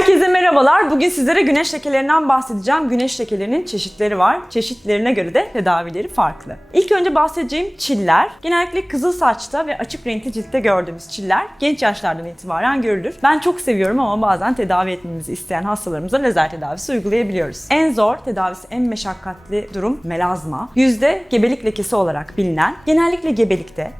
Herkese merhabalar. Bugün sizlere güneş lekelerinden bahsedeceğim. Güneş lekelerinin çeşitleri var. Çeşitlerine göre de tedavileri farklı. İlk önce bahsedeceğim çiller. Genellikle kızıl saçta ve açık renkli ciltte gördüğümüz çiller genç yaşlardan itibaren görülür. Ben çok seviyorum ama bazen tedavi etmemizi isteyen hastalarımıza lazer tedavisi uygulayabiliyoruz. En zor tedavisi, en meşakkatli durum melazma. Yüzde gebelik lekesi olarak bilinen, genellikle gebelikte,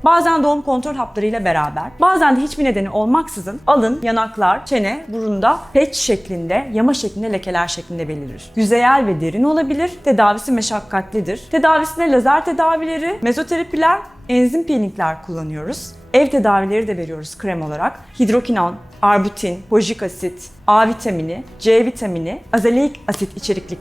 bazen doğum kontrol haplarıyla beraber, bazen de hiçbir nedeni olmaksızın alın, yanaklar, çene, burunda peç şeklinde, yama şeklinde lekeler şeklinde belirir. Yüzeyel ve derin olabilir. Tedavisi meşakkatlidir. Tedavisinde lazer tedavileri, mezoterapiler, enzim peelingler kullanıyoruz. Ev tedavileri de veriyoruz krem olarak. Hidrokinon, arbutin, bojik asit, A vitamini, C vitamini, azelaic asit içerikli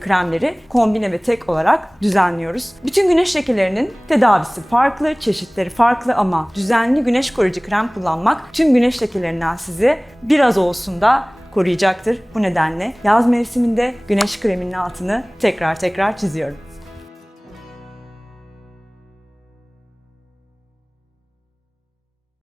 kremleri kombine ve tek olarak düzenliyoruz. Bütün güneş lekelerinin tedavisi farklı, çeşitleri farklı ama düzenli güneş koruyucu krem kullanmak tüm güneş lekelerinden sizi biraz olsun da koruyacaktır. Bu nedenle yaz mevsiminde güneş kreminin altını tekrar tekrar çiziyorum.